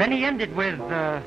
Then he ended with, uh,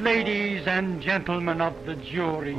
Ladies and gentlemen of the jury,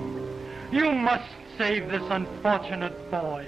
you must save this unfortunate boy.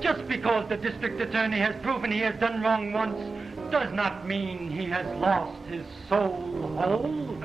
Just because the district attorney has proven he has done wrong once does not mean he has lost his soul whole.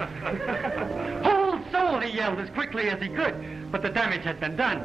whole soul, he yelled as quickly as he could, but the damage had been done.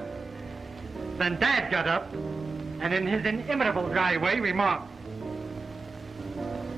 Then Dad got up and in his inimitable dry way remarked,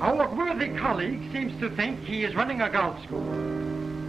Our worthy colleague seems to think he is running a golf school.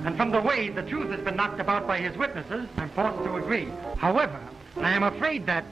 And from the way the truth has been knocked about by his witnesses, I'm forced to agree. However, I am afraid that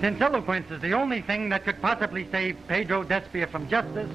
since eloquence is the only thing that could possibly save Pedro Despia from justice,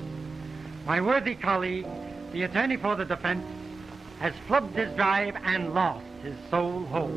my worthy colleague, the attorney for the defense, has flubbed his drive and lost his sole whole.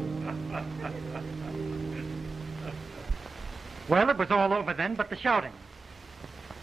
well, it was all over then but the shouting.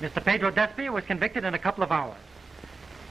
Mr. Pedro Despia was convicted in a couple of hours.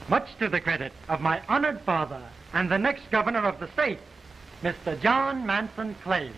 Much to the credit of my honored father and the next governor of the state, Mr. John Manson Clay.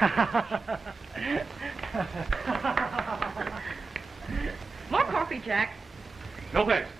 More coffee, Jack. No thanks.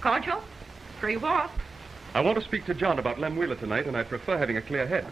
Cordial? Free walk. I want to speak to John about Lem Wheeler tonight, and I prefer having a clear head.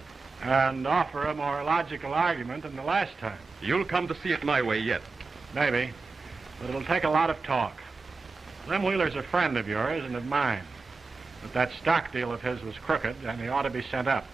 And offer a more logical argument than the last time. You'll come to see it my way yet. Maybe. But it'll take a lot of talk. Lem Wheeler's a friend of yours and of mine. But that stock deal of his was crooked, and he ought to be sent up.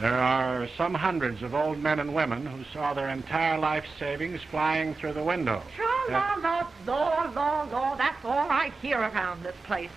There are some hundreds of old men and women who saw their entire life savings flying through the window. Tra la la law, law, law. That's all I hear around this place.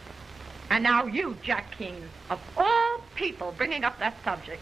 And now you, Jack Keene, of all people bringing up that subject.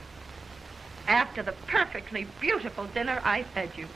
After the perfectly beautiful dinner I fed you.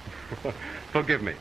Forgive me.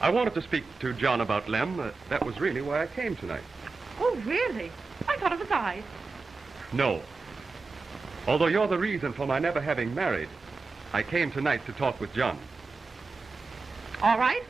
I wanted to speak to John about Lem. Uh, that was really why I came tonight. Oh, really? I thought it was I. No. Although you're the reason for my never having married, I came tonight to talk with John. All right?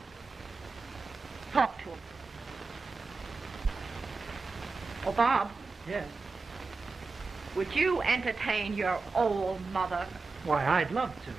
Talk to him. Oh, Bob, Yes. would you entertain your old mother? Why, I'd love to.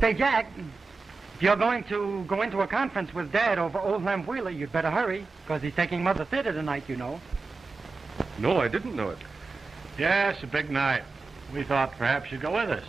Say, Jack, if you're going to go into a conference with Dad over old Lem Wheeler, you'd better hurry, because he's taking Mother Theater tonight, you know. No, I didn't know it. Yes, a big night. We thought perhaps you'd go with us.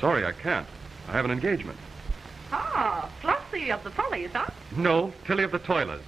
Sorry, I can't. I have an engagement. Ah, Flossie of the Follies, huh? No, Tilly of the Toilers.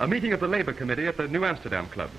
A meeting of the Labor Committee at the New Amsterdam Club.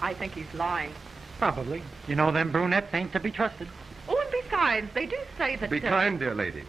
I think he's lying. Probably. You know them brunettes ain't to be trusted. Oh, and besides, they do say that... Be uh, kind, dear lady.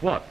What?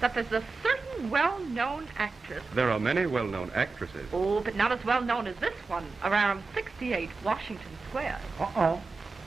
That there's a certain well-known actress. There are many well-known actresses. Oh, but not as well known as this one, around 68 Washington Square. Uh-oh.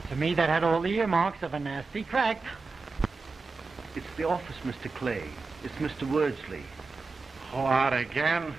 To me, that had all the earmarks of a nasty crack. It's the office, Mr. Clay. It's Mr. Wordsley. What, again?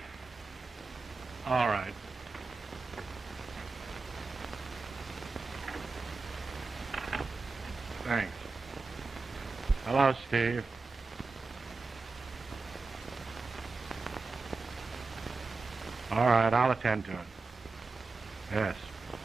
All right. Thanks. Hello, Steve. All right, I'll attend to it. Yes.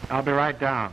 I'll be right down.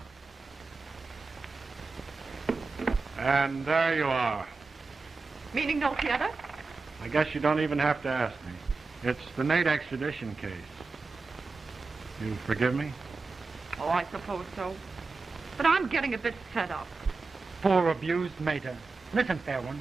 And there you are. Meaning no theater? I guess you don't even have to ask me. It's the Nate extradition case. You forgive me? Oh, I suppose so. But I'm getting a bit fed up. Poor abused mater. Listen, fair one.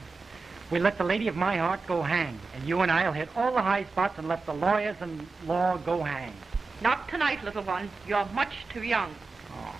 We let the lady of my heart go hang, and you and I'll hit all the high spots and let the lawyers and law go hang. Not tonight, little one. You're much too young. Oh.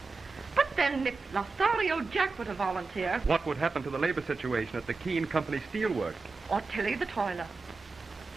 But then, if Lothario Jack were to volunteer, What would happen to the labor situation at the Keene Company Steelworks? Or Tilly the toiler,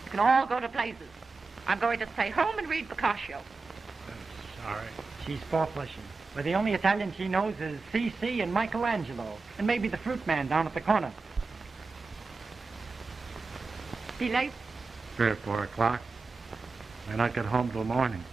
you can all go to places. I'm going to stay home and read Boccaccio. I'm sorry. She's four-flushing. But the only Italian she knows is C.C. and Michelangelo, and maybe the fruit man down at the corner. Be late. Three or four o'clock. May not get home till morning.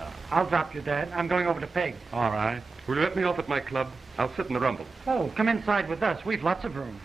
Uh, I'll drop you, Dad. I'm going over to Peg. All right. Will you let me off at my club? I'll sit in the rumble. Oh, come inside with us. We've lots of room.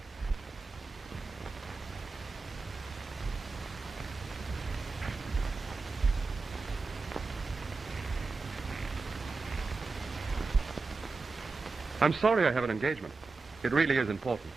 I'm sorry I have an engagement. It really is important.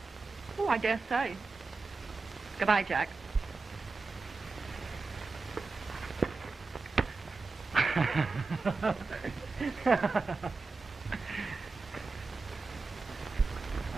Oh, I dare say. Goodbye, Jack.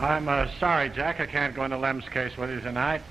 I'm uh, sorry, Jack. I can't go into Lem's case with you tonight.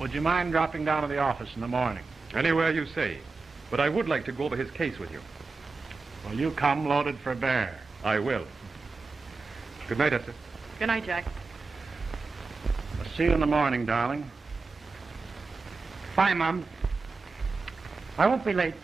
Would you mind dropping down to the office in the morning? Anywhere you say. But I would like to go over his case with you. Will you come loaded for bear? I will. Good night, Esther. Good night, Jack. I'll see you in the morning, darling. Bye, Mom. I won't be late.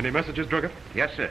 Any messages, Druggett? Yes, sir.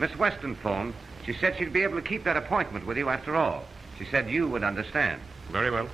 Miss Weston phoned. She said she'd be able to keep that appointment with you after all. She said you would understand. Very well.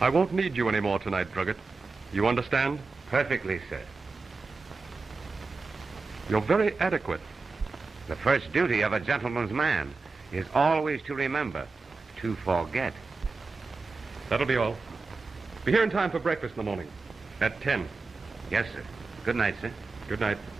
I won't need you anymore tonight, Druggett. You understand? Perfectly, sir. You're very adequate. The first duty of a gentleman's man is always to remember, to forget. That'll be all. Be here in time for breakfast in the morning. At 10. Yes, sir. Good night, sir. Good night.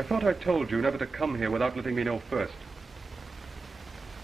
I thought I told you never to come here without letting me know first.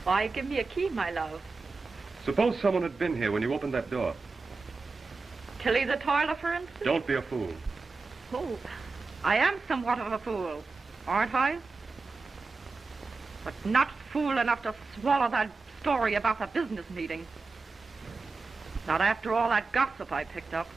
Why, give me a key, my love. Suppose someone had been here when you opened that door. Tilly the toiler, for instance? Don't be a fool. Oh, I am somewhat of a fool, aren't I? But not fool enough to swallow that story about the business meeting. Not after all that gossip I picked up.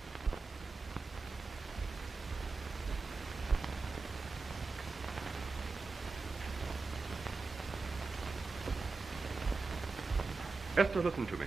Esther, listen to me.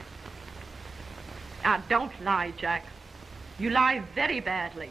Now, don't lie, Jack. You lie very badly.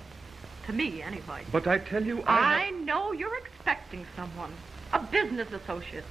To me, anyway. But I tell you, I. I know you're expecting someone. A business associate.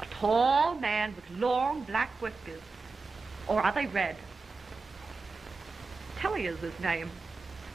A tall man with long black whiskers. Or are they red? Tilly is his name.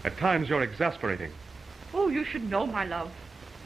At times you're exasperating. Oh, you should know, my love.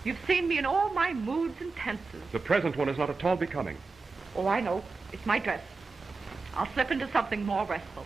You've seen me in all my moods and tenses. The present one is not at all becoming. Oh, I know. It's my dress. I'll slip into something more restful.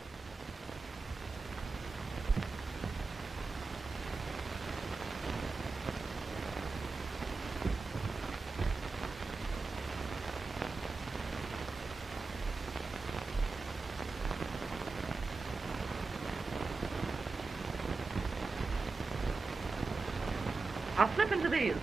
I'll slip into these.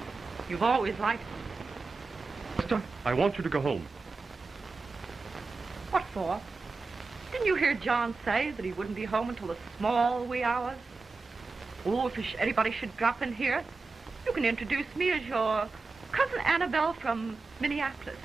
You've always liked them. I want you to go home. What for? Didn't you hear John say that he wouldn't be home until the small wee hours? Oh, if sh- anybody should drop in here, you can introduce me as your cousin Annabelle from Minneapolis.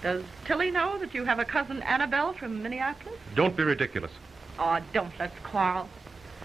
Does Tilly know that you have a cousin Annabelle from Minneapolis? Don't be ridiculous. Oh, don't let's quarrel.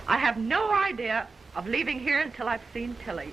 I have no idea of leaving here until I've seen Tilly.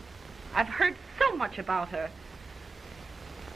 I've heard so much about her.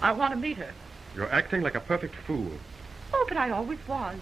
I want to meet her. You're acting like a perfect fool. Oh, but I always was.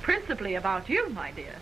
Principally about you, my dear.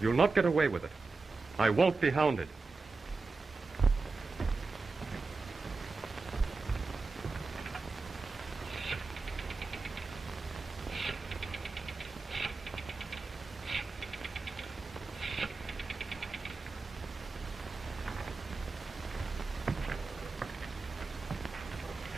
You'll not get away with it. I won't be hounded.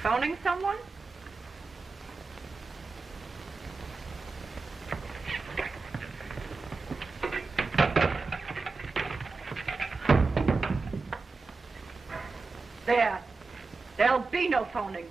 Phoning someone? Be no phoning.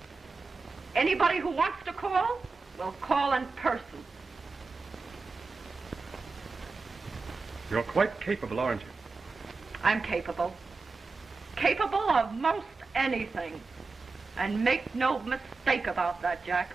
Anybody who wants to call will call in person. You're quite capable, aren't you? I'm capable. Capable of most anything. And make no mistake about that, Jack.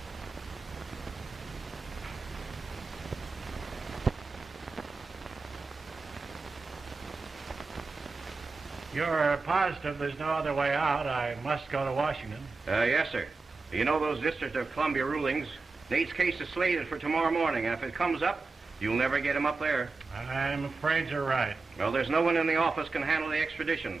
You're positive there's no other way out. I must go to Washington. Uh, yes, sir. You know those District of Columbia rulings? Nate's case is slated for tomorrow morning, and if it comes up, you'll never get him up there. I'm afraid you're right. Well, there's no one in the office can handle the extradition.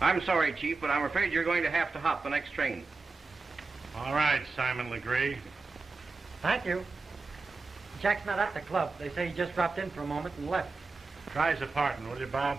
I'm sorry, Chief, but I'm afraid you're going to have to hop the next train. All right, Simon Legree. Thank you. Jack's not at the club. They say he just dropped in for a moment and left. Try his apartment, will you, Bob?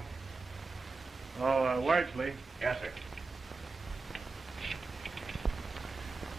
Oh, uh, Wordsley. Yes, sir.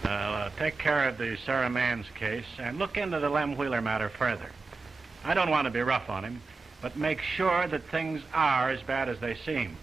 Uh, uh, take care of the Sarah Mann's case and look into the Lem Wheeler matter further. I don't want to be rough on him, but make sure that things are as bad as they seem.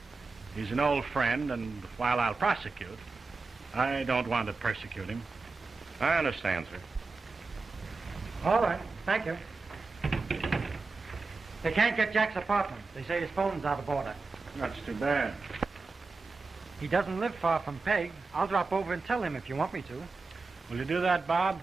He's an old friend, and while I'll prosecute, I don't want to persecute him. I understand, sir. All right. Thank you. They can't get Jack's apartment. They say his phone's out of order. That's too bad. He doesn't live far from Peg. I'll drop over and tell him if you want me to. Will you do that, Bob?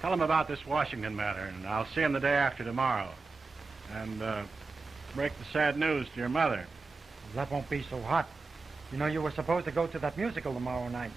Tell him about this Washington matter, and I'll see him the day after tomorrow. And uh, break the sad news to your mother. That won't be so hot. You know, you were supposed to go to that musical tomorrow night.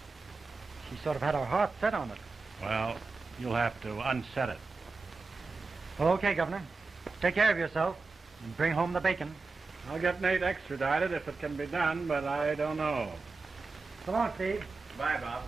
She sort of had her heart set on it. Well, you'll have to unset it. Well, okay, Governor. Take care of yourself and bring home the bacon. I'll get Nate extradited if it can be done, but I don't know. Come on, Steve. Bye, Bob.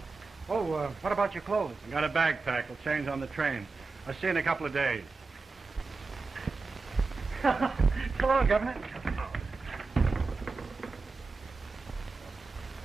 Oh, uh, what about your clothes? I got a bag pack. We'll change on the train. I'll see you in a couple of days. Come on, Governor.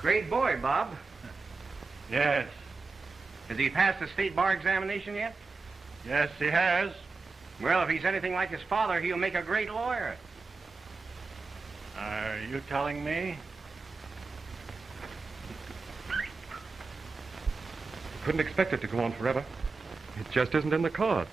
Great boy, Bob. Yes. Has he passed the state bar examination yet? Yes, he has. Well, if he's anything like his father, he'll make a great lawyer. Are you telling me? You Couldn't expect it to go on forever. It just isn't in the cards.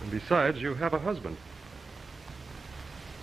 And besides, you have a husband.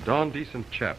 Darn decent chap.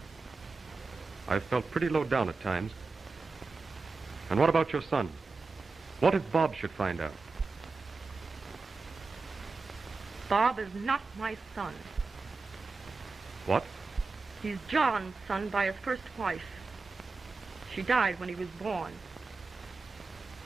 I've felt pretty low down at times. And what about your son? What if Bob should find out? Bob is not my son. What? He's John's son by his first wife. She died when he was born.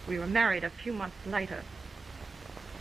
We were married a few months later.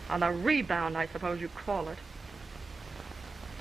On a rebound, I suppose you call it.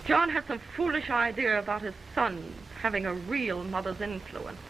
John had some foolish idea about his son having a real mother's influence.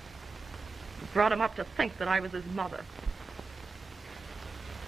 It brought him up to think that I was his mother.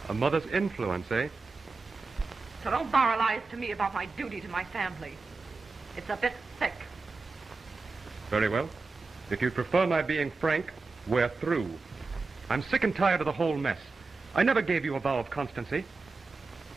A mother's influence, eh? So don't borrow lies to me about my duty to my family. It's a bit thick. Very well. If you prefer my being frank, we're through. I'm sick and tired of the whole mess. I never gave you a vow of constancy.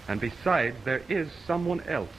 And besides, there is someone else.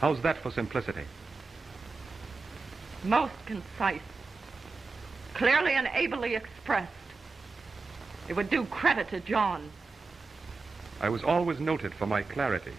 How's that for simplicity? Most concise. Clearly and ably expressed. It would do credit to John. I was always noted for my clarity.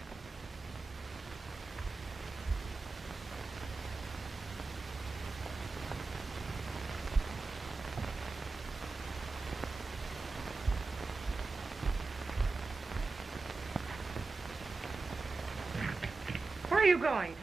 Are you going?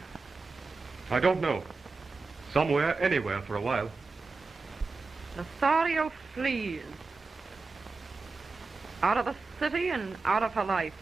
I don't know. Somewhere, anywhere for a while. Lothario flees. Out of the city and out of her life.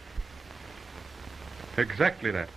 Exactly that.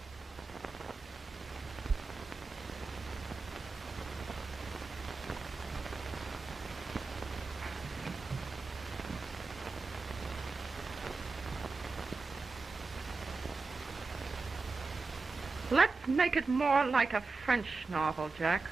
Let's make it more like a French novel, Jack.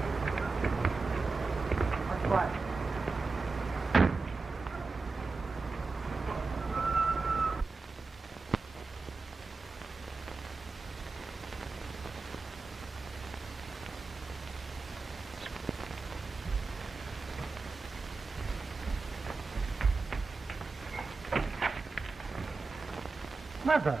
Mother,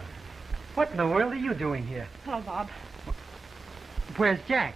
what in the world are you doing here? Hello, Bob. Where's Jack?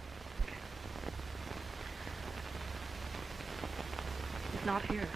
He's not here.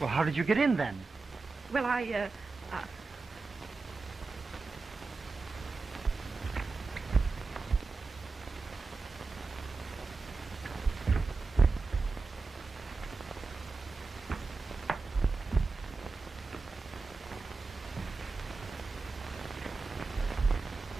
Well, how did you get in then? Well, I, uh, uh,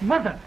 Mother!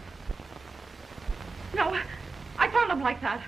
no, I found him like that.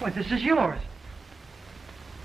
Why, this is yours.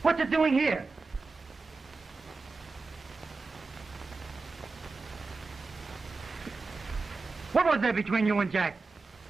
What's it doing here? What was there between you and Jack?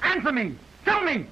Answer me! Tell me!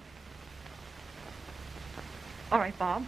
All right, Bob.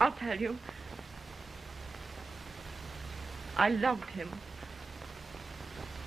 I'll tell you. I loved him.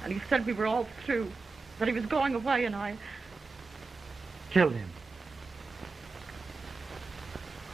And he said we were all through, that he was going away, and I. Killed him.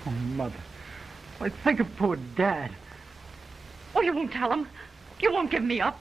Oh, Mother. Why, think of poor Dad. Oh, you won't tell him. You won't give me up.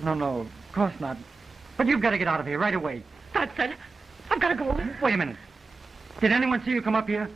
No, no, of course not. But you've got to get out of here right away. That's it. I've got to go. Wait a minute. Did anyone see you come up here?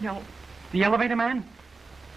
No, The elevator man?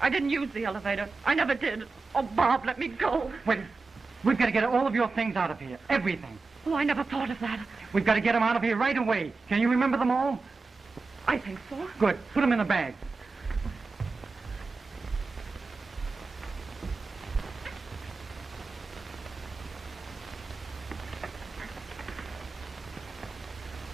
I didn't use the elevator. I never did. Oh, Bob, let me go. Wait. We've got to get all of your things out of here. Everything. Oh, I never thought of that. We've got to get them out of here right away. Can you remember them all? I think so. Good. Put them in a bag.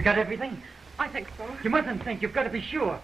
You got everything? I think so. You mustn't think. You've got to be sure.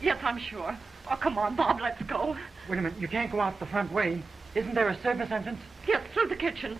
Yes, I'm sure. Oh, come on, Bob, let's go. Wait a minute. You can't go out the front way. Isn't there a service entrance? Yes, through the kitchen.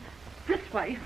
This way.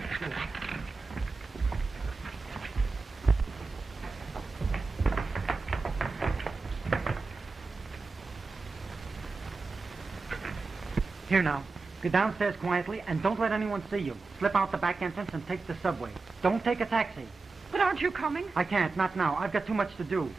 Here now. Go downstairs quietly and don't let anyone see you. Slip out the back entrance and take the subway. Don't take a taxi. But aren't you coming? I can't, not now. I've got too much to do.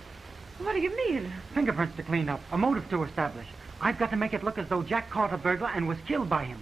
What do you mean? Fingerprints to clean up, a motive to establish. I've got to make it look as though Jack caught a burglar and was killed by him.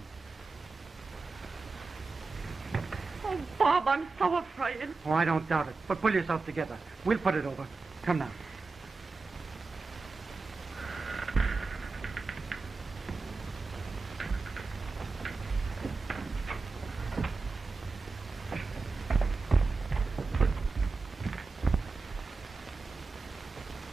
Oh, Bob, I'm so afraid. Oh, I don't doubt it. But pull yourself together. We'll put it over. Come now.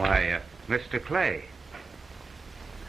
Why, uh, Mr. Clay.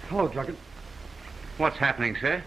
Hello, Druggett. What's happening, sir?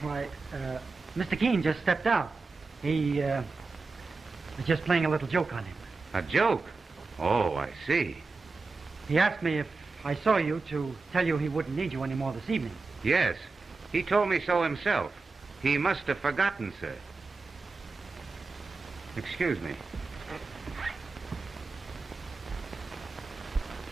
Why, uh, Mr. Keene just stepped out. He, uh, was just playing a little joke on him. A joke? Oh, I see. He asked me if I saw you to tell you he wouldn't need you anymore this evening. Yes. He told me so himself. He must have forgotten, sir. Excuse me.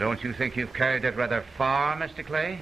don't you think you've carried it rather far, Mr. Clay?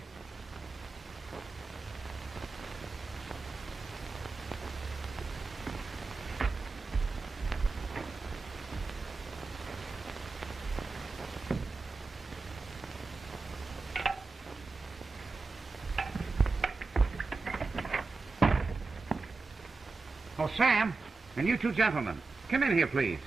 Oh, Sam, and you two gentlemen, come in here, please.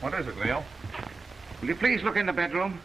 What is it, Leo? Will you please look in the bedroom?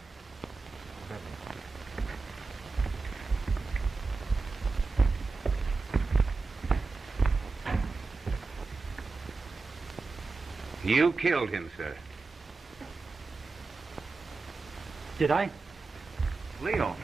You killed him, sir. Did I? Leo,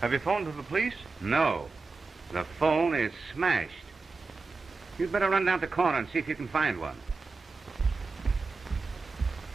have you phoned to the police? No. The phone is smashed. You'd better run down to the corner and see if you can find one.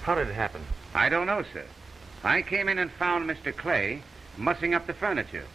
How did it happen? I don't know, sir. I came in and found Mr. Clay mussing up the furniture.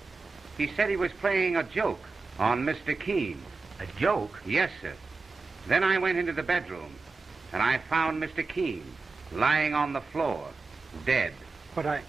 He said he was playing a joke on Mr. Keene. A joke? Yes, sir. Then I went into the bedroom, and I found Mr. Keene lying on the floor, dead. But I.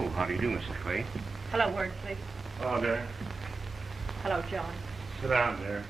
Oh, how do you do, Mrs. Clay? Hello, Word, Wordsley. Oh, dear. Hello, John. Sit down, dear.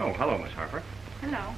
Oh, hello, Miss Harper. Hello.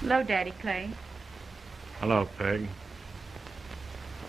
Hello, Daddy Clay. Hello, Peg.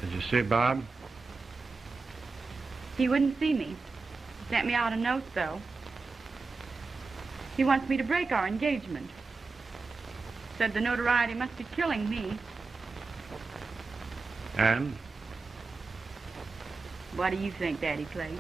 Did you see Bob? He wouldn't see me. He Sent me out a note, though. He wants me to break our engagement. Said the notoriety must be killing me. And? What do you think, Daddy Clay?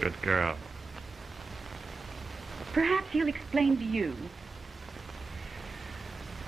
Good girl. Perhaps he'll explain to you.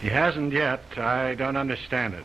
He hasn't yet. I don't understand it.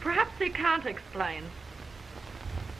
Perhaps he can't explain.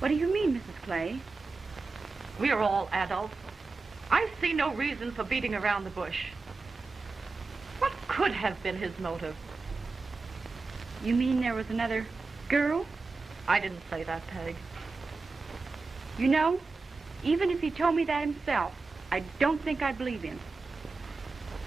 What do you mean, Mrs. Clay? We are all adults. I see no reason for beating around the bush. What could have been his motive? You mean there was another girl? I didn't say that, Peg. You know, even if he told me that himself, I don't think I'd believe him.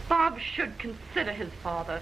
Bob should consider his father.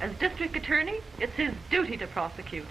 As district attorney, it's his duty to prosecute.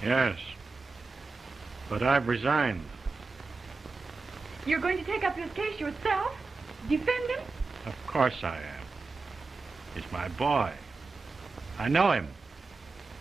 Yes. But I've resigned. You're going to take up his case yourself? Defend him? Of course I am. He's my boy. I know him.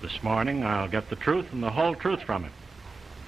This morning I'll get the truth and the whole truth from him.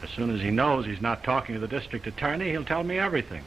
As soon as he knows he's not talking to the district attorney, he'll tell me everything.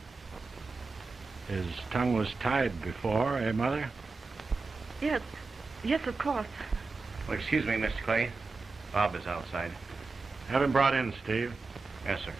His tongue was tied before, eh, Mother? Yes. Yes, of course. Well, excuse me, Mr. Clay. Bob is outside. Have him brought in, Steve. Yes, sir.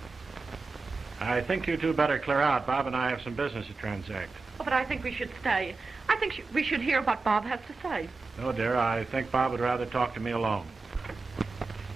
I think you two better clear out. Bob and I have some business to transact. Oh, but I think we should stay. I think sh- we should hear what Bob has to say. No, dear, I think Bob would rather talk to me alone.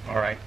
All right.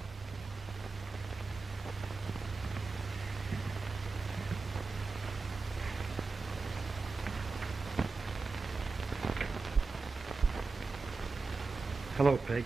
Hello, Peg.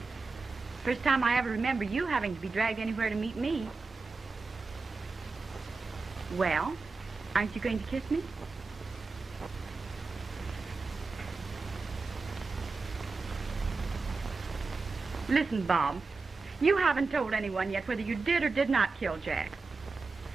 First time I ever remember you having to be dragged anywhere to meet me. Well, aren't you going to kiss me? Listen, Bob. You haven't told anyone yet whether you did or did not kill Jack.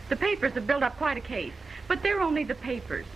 The papers have built up quite a case, but they're only the papers.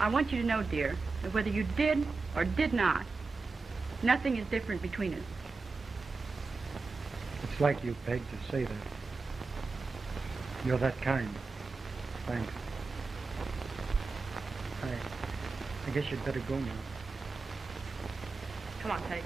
I want you to know, dear, that whether you did or did not, nothing is different between us. It's like you, Peg, to say that. You're that kind. Thanks. I, I guess you'd better go now. Come on, Peg.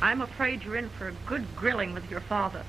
I'm afraid you're in for a good grilling with your father.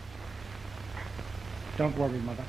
Don't worry, Mother.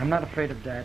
I'm not afraid of Dad.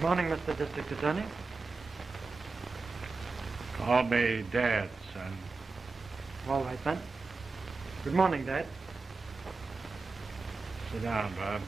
Morning, Mr. District Attorney. Call me Dad, son. All right, then. Good morning, Dad. Sit down, Bob.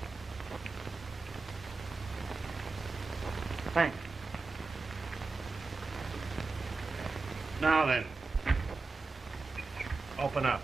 Thanks. Now then. Open up.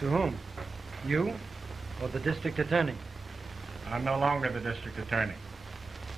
To whom? You or the district attorney? I'm no longer the district attorney.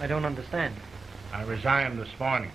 I don't understand. I resigned this morning.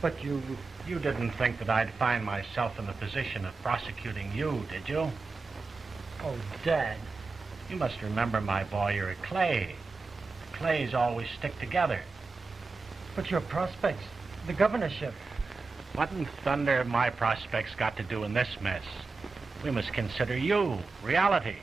But you. You didn't think that I'd find myself in the position of prosecuting you, did you? Oh, Dad. You must remember, my boy, you're a Clay. Clays always stick together. But your prospects, the governorship. What in thunder have my prospects got to do in this mess? We must consider you, reality.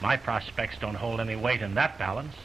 My prospects don't hold any weight in that balance.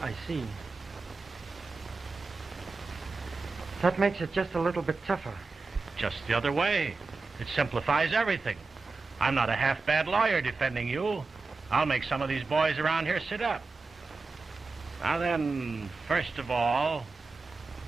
I see. That makes it just a little bit tougher. Just the other way. It simplifies everything. I'm not a half bad lawyer defending you. I'll make some of these boys around here sit up. Now then, first of all,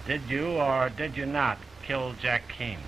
did you or did you not kill Jack Keene?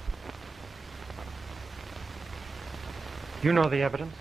You know the evidence.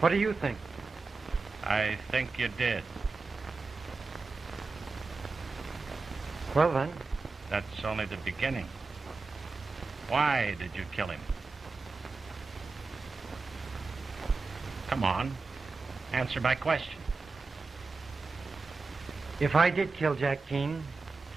What do you think? I think you did. Well, then, That's only the beginning. Why did you kill him? Come on. Answer my question. if I did kill Jack Keene,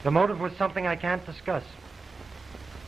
the motive was something I can't discuss.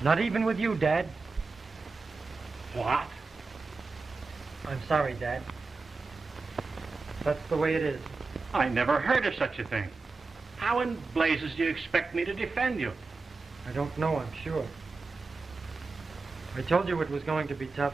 Not even with you, Dad. What? I'm sorry, Dad. That's the way it is. I never heard of such a thing. How in blazes do you expect me to defend you? I don't know, I'm sure. I told you it was going to be tough.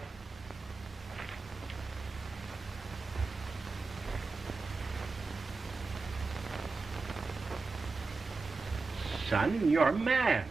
Son, you're mad.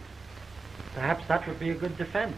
Perhaps that would be a good defense.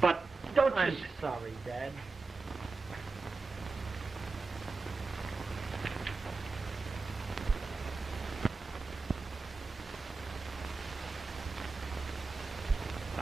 But don't you... I'm s- sorry, Dad.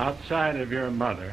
Outside of your mother,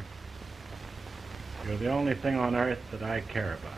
you're the only thing on earth that I care about.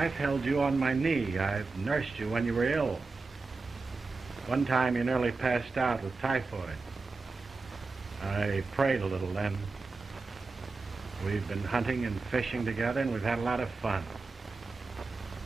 I've held you on my knee. I've nursed you when you were ill. One time you nearly passed out with typhoid. I prayed a little then. We've been hunting and fishing together, and we've had a lot of fun.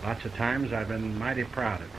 Lots of times I've been mighty proud of you.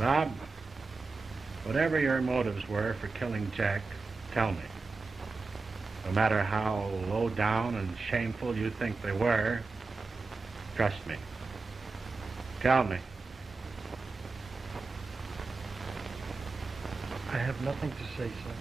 Bob, whatever your motives were for killing Jack, tell me. No matter how low down and shameful you think they were, trust me. Tell me. I have nothing to say, sir.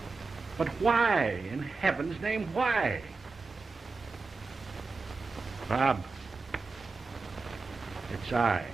But why? In heaven's name, why? Bob, it's I,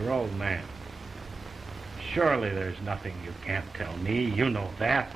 your old man. Surely there's nothing you can't tell me. You know that.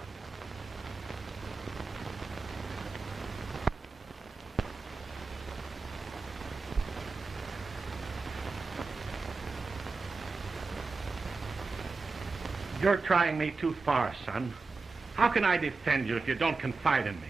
You're trying me too far, son. How can I defend you if you don't confide in me?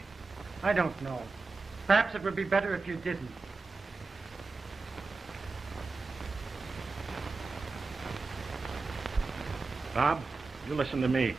I don't know. Perhaps it would be better if you didn't. Bob, you listen to me.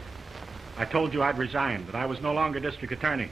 I told you I'd resign, that I was no longer district attorney.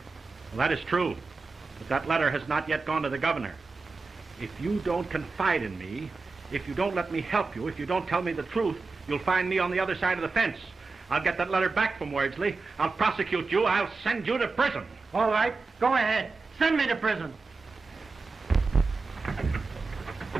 Well, that is true. But that letter has not yet gone to the governor. If you don't confide in me, if you don't let me help you, if you don't tell me the truth, you'll find me on the other side of the fence. I'll get that letter back from Wordsley. I'll prosecute you. I'll send you to prison. All right, go ahead. Send me to prison.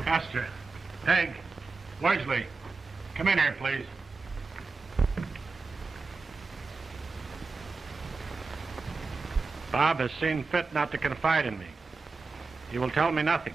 Custer, Peg, Wordsley, come in here, please. Bob has seen fit not to confide in me. He will tell me nothing.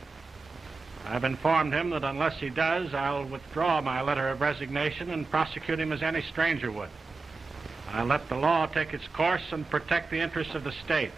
I've informed him that unless he does, I'll withdraw my letter of resignation and prosecute him as any stranger would. I'll let the law take its course and protect the interests of the state.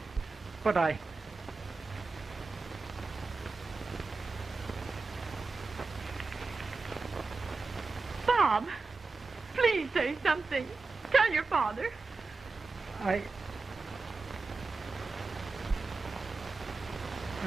But I. Bob, please say something. Tell your father. I.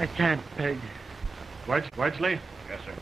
I can't, Peg. Wedge, Wedgley, Yes, sir.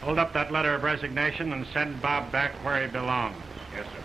hold up that letter of resignation and send Bob back where he belongs. Yes, sir.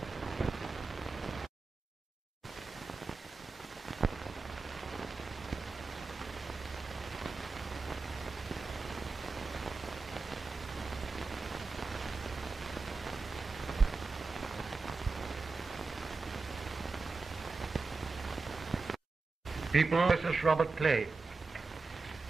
People, this is Robert Clay.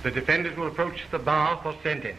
The defendant will approach the bar for sentence.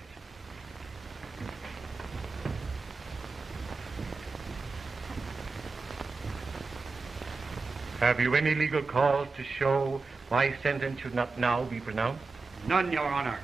Have you any legal cause to show why sentence should not now be pronounced? None, Your Honor.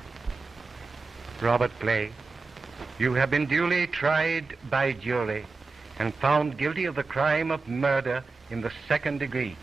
Robert Clay, you have been duly tried by jury and found guilty of the crime of murder in the second degree.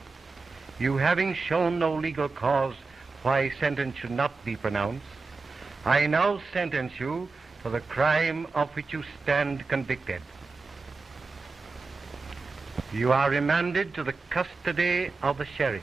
You having shown no legal cause why sentence should not be pronounced, I now sentence you for the crime of which you stand convicted. You are remanded to the custody of the sheriff,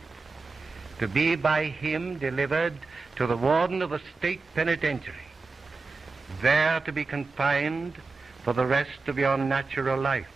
to be by him delivered to the warden of the state penitentiary, there to be confined for the rest of your natural life.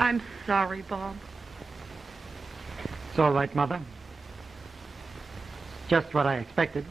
I'm sorry, Bob. It's all right, Mother. Just what I expected.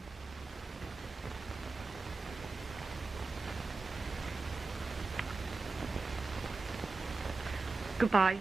Goodbye.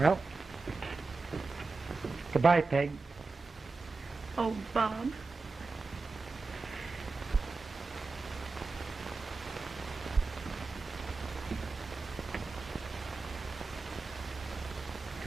Well, goodbye, Peg. Oh, Bob.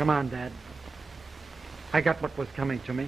Come on, Dad. I got what was coming to me.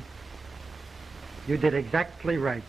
You did exactly right.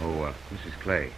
Oh, uh, Mrs. Clay.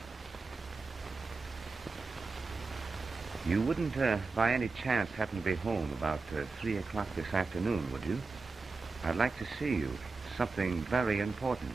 You wouldn't, uh, by any chance, happen to be home about uh, 3 o'clock this afternoon, would you? I'd like to see you. Something very important.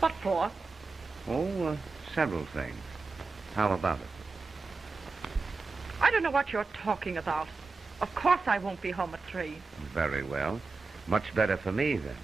What for? Oh, uh, several things. How about it? I don't know what you're talking about. Of course I won't be home at three. Very well. Much better for me, then.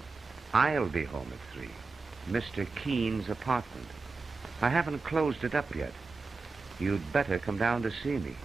I'll be home at 3. Mr. Keene's apartment. I haven't closed it up yet. You'd better come down to see me.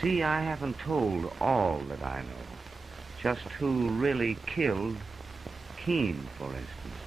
See, I haven't told all that I know. Just who really killed Keene, for instance.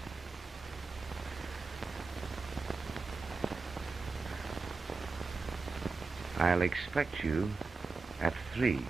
I'll expect you at three.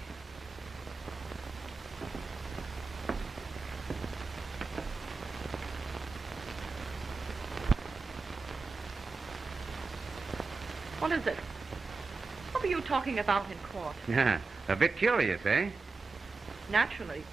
What is it? What were you talking about in court? Yeah, a bit curious, eh? Naturally.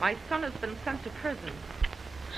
My son has been sent to prison.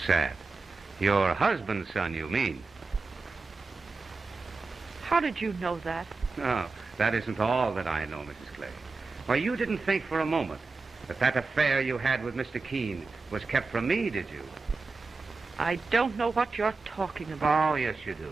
Sad. Your husband's son, you mean? How did you know that? Oh, that isn't all that I know, Mrs. Clay. Why, you didn't think for a moment that that affair you had with Mr. Keene was kept from me, did you? I don't know what you're talking about. Oh, yes, you do.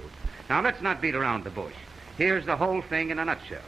Now, let's not beat around the bush. Here's the whole thing in a nutshell.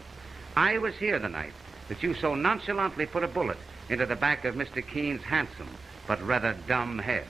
I was here the night that you so nonchalantly put a bullet into the back of Mr. Keene's handsome but rather dumb head.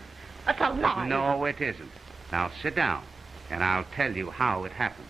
That's a lie. No, it isn't. Now, sit down, and I'll tell you how it happened.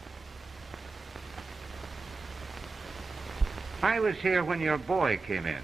I was here when your boy came in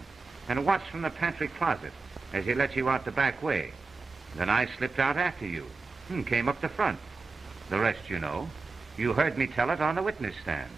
and watched from the pantry closet as he let you out the back way. Then I slipped out after you and came up the front. The rest you know. You heard me tell it on the witness stand.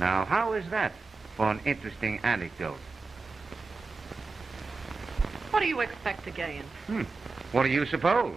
Now, how is that for an interesting anecdote? What do you expect to gain? Hmm. What do you suppose?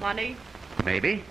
Money? Maybe.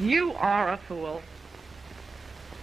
You are a fool.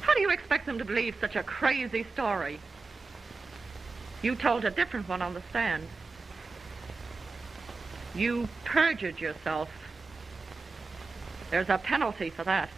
How do you expect them to believe such a crazy story? You told a different one on the stand. You perjured yourself. There's a penalty for that.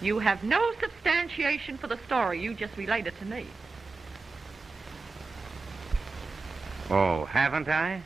You have no substantiation for the story you just related to me. Oh, haven't I?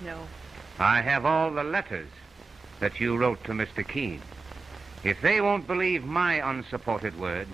No. I have all the letters that you wrote to Mr. Keene. If they won't believe my unsupported word,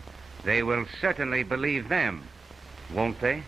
they will certainly believe them, won't they?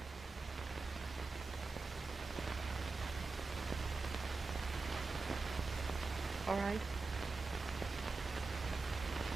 All right.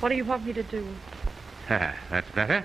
What do you want me to do? That's better.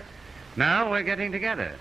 Now we're getting together.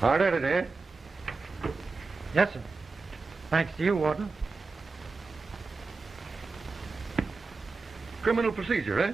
Hard at it, eh? Yes, sir. Thanks to you, Warden. Criminal procedure, eh?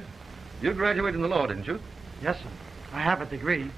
You graduated in the law, didn't you? Yes, sir. I have a degree.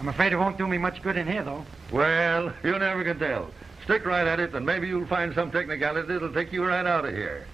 I'm afraid it won't do me much good in here, though. Well, you never can tell. Stick right at it, and maybe you'll find some technicality that'll take you right out of here.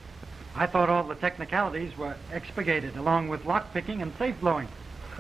I thought all the technicalities were expurgated, along with lock picking and safe blowing.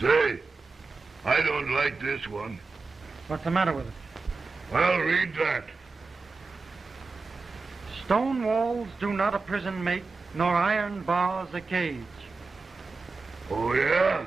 Say, I don't like this one. What's the matter with it? Well, read that. Stone walls do not a prison make, nor iron bars a cage. Oh, yeah?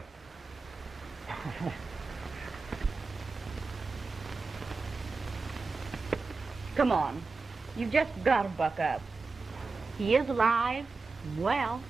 Come on. You've just got to buck up. He is alive. Well,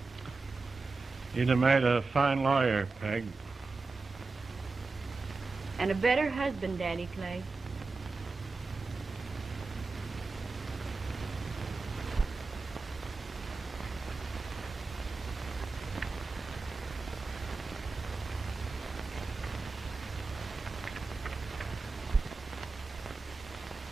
You'd have made a fine lawyer, Peg. and a better husband, Daddy Clay.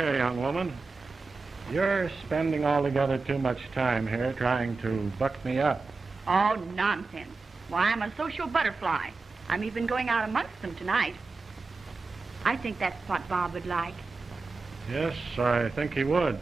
Here, young woman. You're spending altogether too much time here trying to buck me up. Oh, nonsense. Why, I'm a social butterfly. I'm even going out amongst them tonight. I think that's what Bob would like. Yes, I think he would.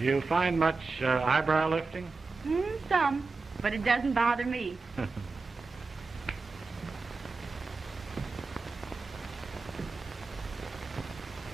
Do you find much uh, eyebrow lifting? Hmm, some, but it doesn't bother me.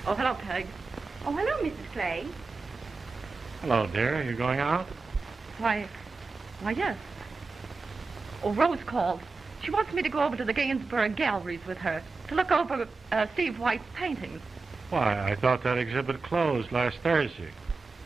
Oh, hello, Peg. Oh, hello, Mrs. Clay. Hello, dear. Are you going out? Why, why, yes. Oh, Rose called. She wants me to go over to the Gainsborough galleries with her to look over uh, Steve White's paintings. Why, I thought that exhibit closed last Thursday.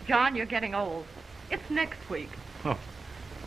John, you're getting old. It's next week. Oh,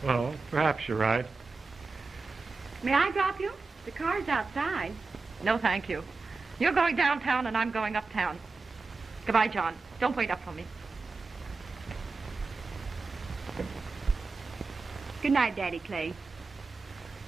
well, perhaps you're right. May I drop you? The car's outside. No, thank you. You're going downtown and I'm going uptown. Goodbye, John. Don't wait up for me. Good night, Daddy Clay.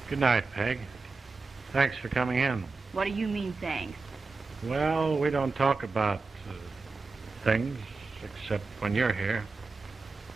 Good night, Peg. Thanks for coming in. What do you mean, thanks? Well, we don't talk about uh, things except when you're here.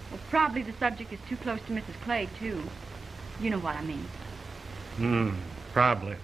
Well, probably the subject is too close to Mrs. Clay, too. You know what I mean. Hmm. Probably.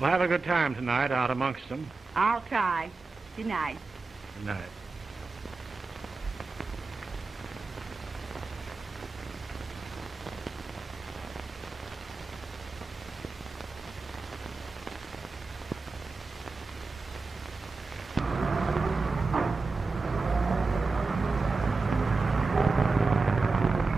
We'll have a good time tonight out amongst them. I'll try. Good night. Good night.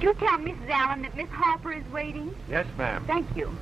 Would you tell Mrs. Allen that Miss Harper is waiting? Yes, ma'am. Thank you.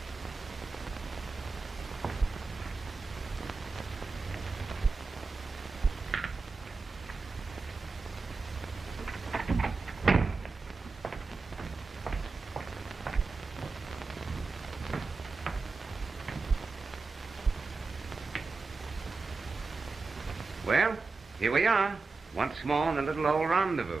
Well, here we are. Once more in the little old rendezvous.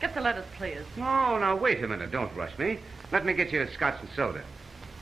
Get the letters, please. Oh, now wait a minute. Don't rush me. Let me get you a scotch and soda.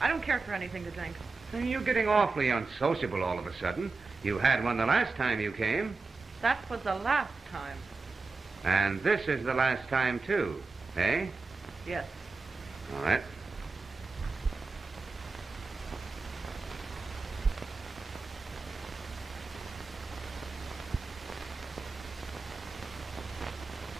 I don't care for anything to drink. You're getting awfully unsociable all of a sudden. You had one the last time you came, That was the last time. and this is the last time, too. Eh? Yes. All right.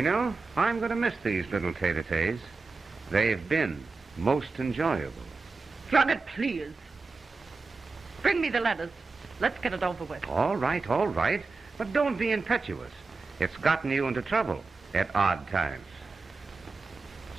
You know, I'm going to miss these little tete-a-tetes. They've been most enjoyable. It, please. Bring me the letters. Let's get it over with. All right, all right. But don't be impetuous. It's gotten you into trouble at odd times.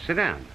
Sit down.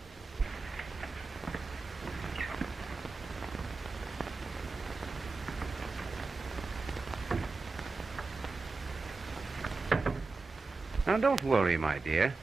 Now, don't worry, my dear.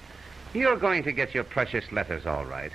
You're going to get your precious letters all right.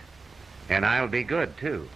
And I'll be good, too.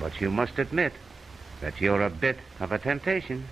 But you must admit that you're a bit of a temptation.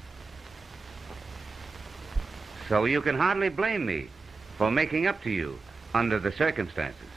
So you can hardly blame me for making up to you under the circumstances.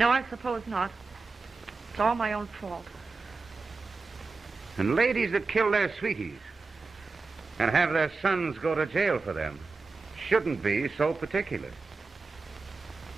No, I suppose not. It's all my own fault. And ladies that kill their sweeties and have their sons go to jail for them shouldn't be so particular.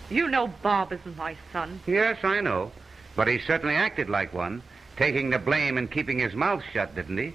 You know Bob isn't my son. Yes, I know. But he certainly acted like one, taking the blame and keeping his mouth shut, didn't he?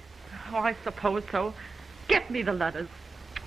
Oh, I suppose so. Get me the letters.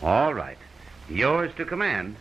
All right. Yours to command.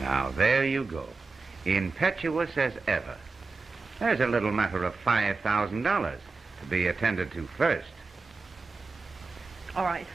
Now, there you go. Impetuous as ever. There's a little matter of $5,000 to be attended to first. All right.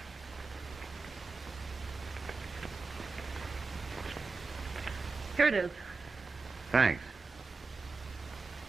Here it is. Thanks.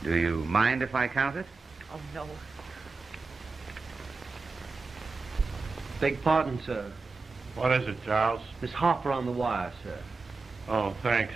Do you mind if I count it? Oh, no. Beg pardon, sir. What is it, Charles? Miss Harper on the wire, sir. Oh, thanks.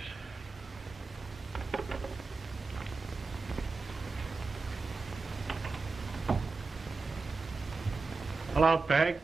Hello, Peg.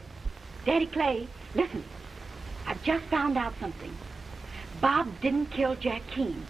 Daddy Clay, listen. I've just found out something. Bob didn't kill Jack Keene.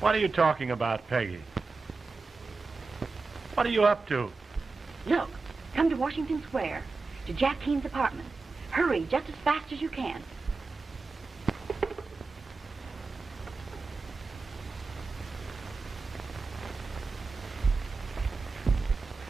What are you talking about, Peggy? What are you up to? Look, come to Washington Square, to Jack Keene's apartment. Hurry, just as fast as you can.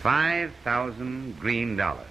Five thousand green dollars.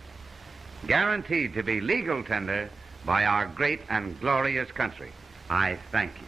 Guaranteed to be legal tender by our great and glorious country. I thank you.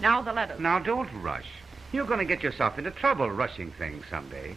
Now the letters. Now, don't rush. You're going to get yourself into trouble rushing things someday.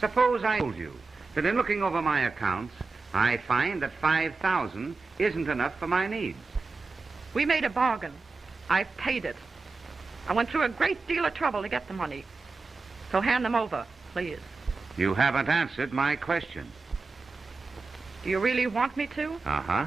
Suppose I told you that in looking over my accounts, I find that 5000 isn't enough for my needs. We made a bargain. I paid it. I went through a great deal of trouble to get the money. So hand them over, please. You haven't answered my question. Do you really want me to? Uh huh.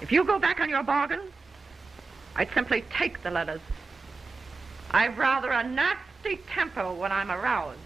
If you go back on your bargain, I'd simply take the letters. I've rather a nasty temper when I'm aroused.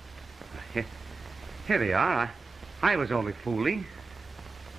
Here here they are. I, I was only fooling.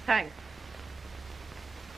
Thanks.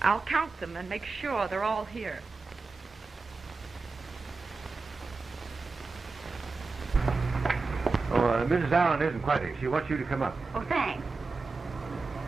I'll count them and make sure they're all here. Oh, uh, Mrs. Allen isn't quite here. She wants you to come up. Oh, thanks.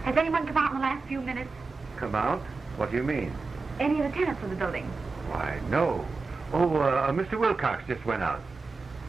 Has anyone come out in the last few minutes? Come out? What do you mean? Any of the tenants of the building? Why, no. Oh, uh, Mr. Wilcox just went out.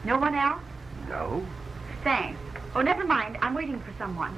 No one else? No? Thanks. Oh, never mind. I'm waiting for someone.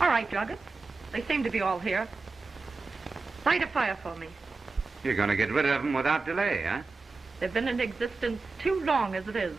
All right, Druggett. They seem to be all here. Light a fire for me. You're going to get rid of them without delay, huh? They've been in existence too long as it is.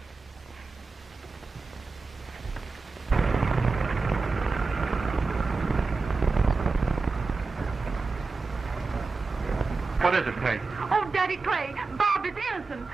What is it, Peg? Oh, Daddy Clay, Bob is innocent.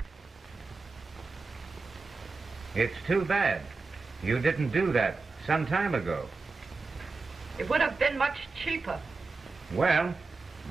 It's too bad. You didn't do that some time ago. It would have been much cheaper. Well,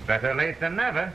better late than never.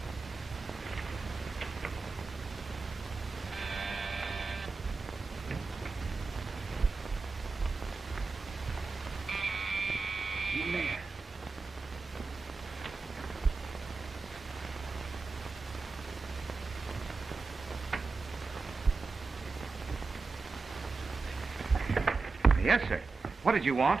Yes, sir. What did you want?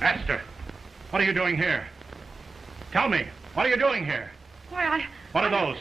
Esther, what are you doing here? Tell me, what are you doing here? Why, I... What are those?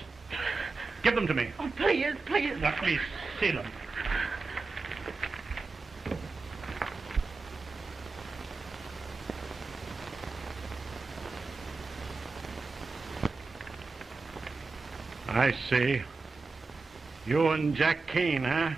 Give them to me. Oh, please, please. Let me see them. I see. You and Jack Keene, huh?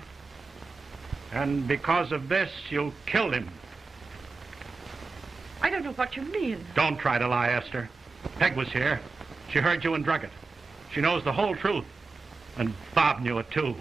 And because of this, you killed him. I don't know what you mean. Don't try to lie, Esther. Peg was here. She heard you and Druggett. She knows the whole truth. And Bob knew it, too.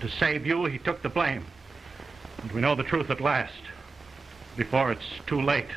To save you, he took the blame. And we know the truth at last. Before it's too late.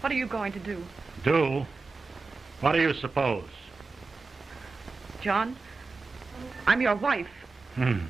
What are you going to do? Do? What do you suppose? John, I'm your wife. Hmm.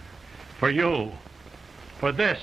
For you. For this.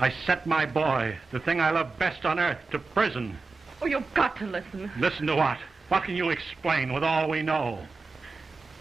I sent my boy, the thing I love best on earth, to prison. Oh, you've got to listen. Listen to what? What can you explain with all we know?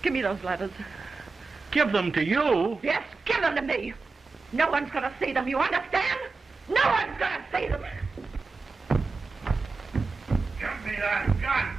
Give me those letters. Give them to you? Yes, give them to me. No one's going to see them, you understand? No one's going to see them. Give me that gun.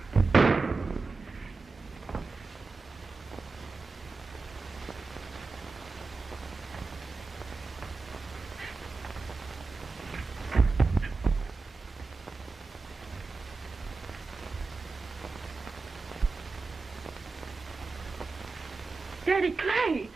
Daddy Clay.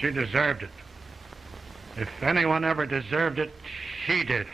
She deserved it. If anyone ever deserved it, she did.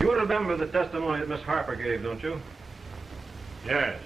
You remember the testimony that Miss Harper gave, don't you? Yes.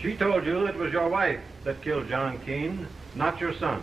She told you it was your wife that killed John Keene, not your son.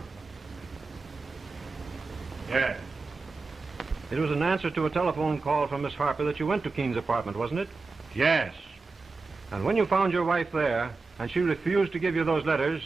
Yes. It was an answer to a telephone call from Miss Harper that you went to Keene's apartment, wasn't it? Yes. And when you found your wife there, and she refused to give you those letters,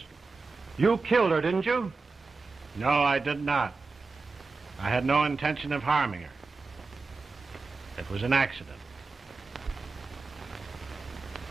you killed her, didn't you? No, I did not. I had no intention of harming her. It was an accident.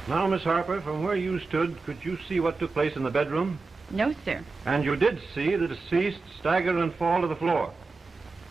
Now, Miss Harper, from where you stood, could you see what took place in the bedroom? No, sir. And you did see the deceased stagger and fall to the floor.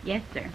Yes, sir.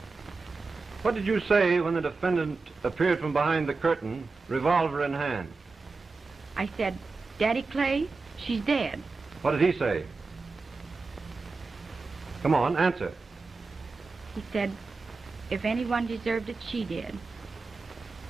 What did you say when the defendant appeared from behind the curtain, revolver in hand? I said, Daddy Clay, she's dead. What did he say? Come on, answer. He said, if anyone deserved it, she did.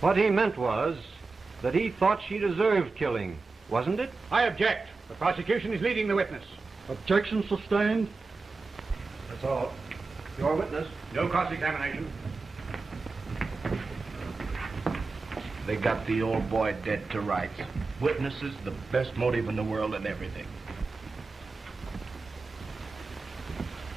What he meant was that he thought she deserved killing, wasn't it? I object. The prosecution is leading the witness. Objection sustained. That's all. Your witness. No cross-examination. They got the old boy dead to rights. Witnesses, the best motive in the world and everything.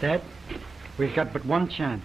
Dad, we've got but one chance.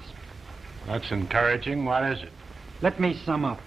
That's encouraging. What is it? Let me sum up.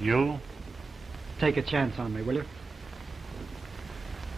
You? Take a chance on me, will you?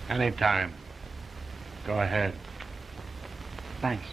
Anytime. Go ahead. Thanks.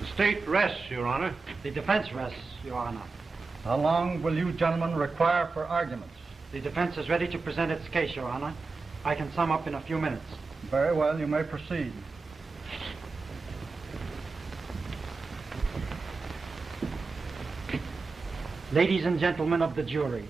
The state rests, Your Honor. The defense rests, Your Honor. How long will you gentlemen require for arguments? The defense is ready to present its case, Your Honor. I can sum up in a few minutes. Very well, you may proceed. Ladies and gentlemen of the jury,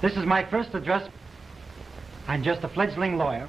this is my first address. I'm just a fledgling lawyer,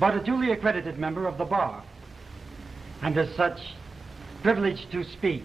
but a duly accredited member of the bar. And as such, privileged to speak,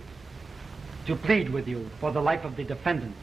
to plead with you for the life of the defendant,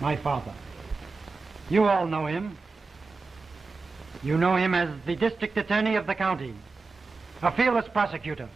my father. You all know him. You know him as the district attorney of the county, a fearless prosecutor.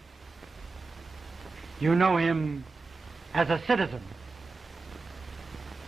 You know him as a citizen.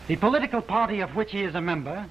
The political party of which he is a member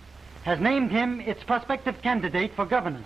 has named him its prospective candidate for governor.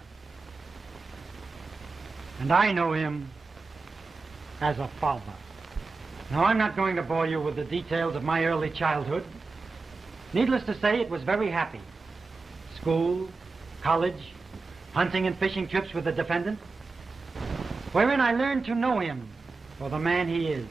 And I know him as a father. Now, I'm not going to bore you with the details of my early childhood. Needless to say, it was very happy. School, college, hunting and fishing trips with the defendant, wherein I learned to know him for the man he is.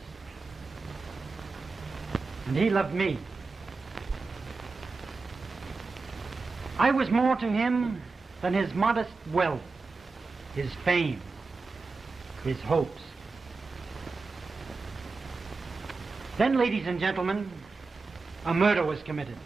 And he loved me. I was more to him than his modest wealth, his fame, his hopes. Then, ladies and gentlemen, a murder was committed.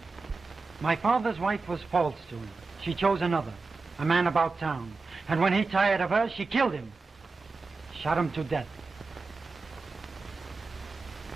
My father's wife was false to him. She chose another, a man about town. And when he tired of her, she killed him. Shot him to death.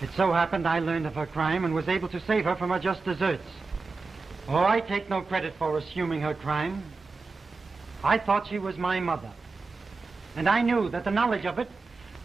It so happened I learned of her crime and was able to save her from her just deserts. Oh, I take no credit for assuming her crime. I thought she was my mother. And I knew that the knowledge of it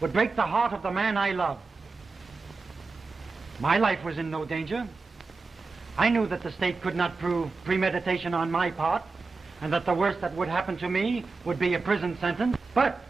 would break the heart of the man I loved. My life was in no danger. I knew that the state could not prove premeditation on my part, and that the worst that would happen to me would be a prison sentence. But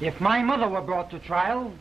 if my mother were brought to trial,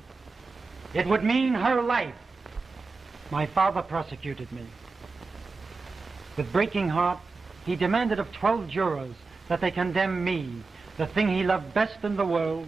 it would mean her life. My father prosecuted me. With breaking heart, he demanded of 12 jurors that they condemn me, the thing he loved best in the world.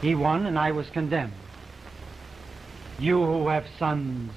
He won, and I was condemned. You who have sons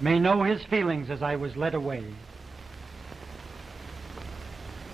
may know his feelings as I was led away.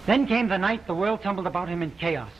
Then came the night the world tumbled about him in chaos.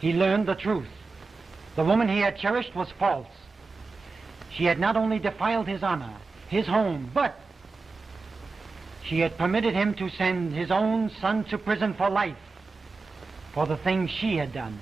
He learned the truth. The woman he had cherished was false. She had not only defiled his honor, his home, but she had permitted him to send his own son to prison for life for the things she had done.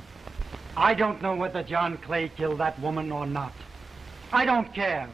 I don't know whether John Clay killed that woman or not. I don't care.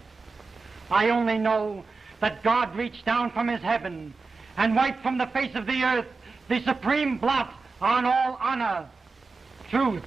I only know that God reached down from his heaven and wiped from the face of the earth the supreme blot on all honor, truth,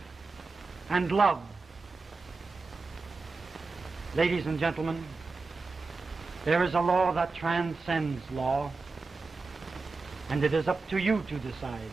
and love. Ladies and gentlemen, there is a law that transcends law, and it is up to you to decide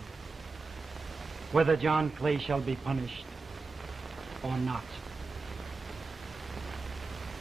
whether John Clay shall be punished or not.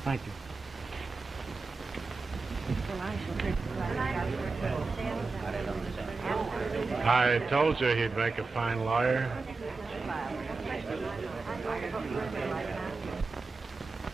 Thank you. I told you he'd make a fine lawyer.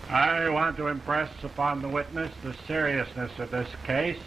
I want to impress upon the witness the seriousness of this case.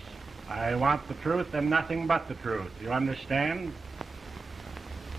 I want the truth and nothing but the truth. You understand?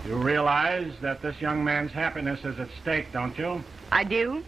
You realize that this young man's happiness is at stake, don't you? I do?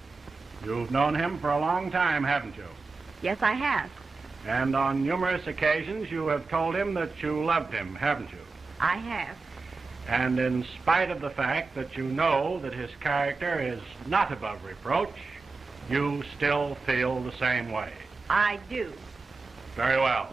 You've known him for a long time, haven't you? Yes, I have. And on numerous occasions you have told him that you loved him, haven't you? I have. And in spite of the fact that you know that his character is not above reproach, you still feel the same way. I do. Very well.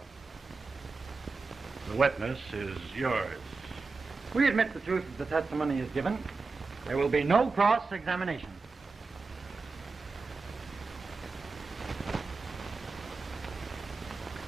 The witness is yours. We admit the truth of the testimony is given. There will be no cross-examination.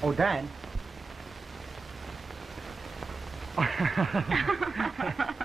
Oh, Dad.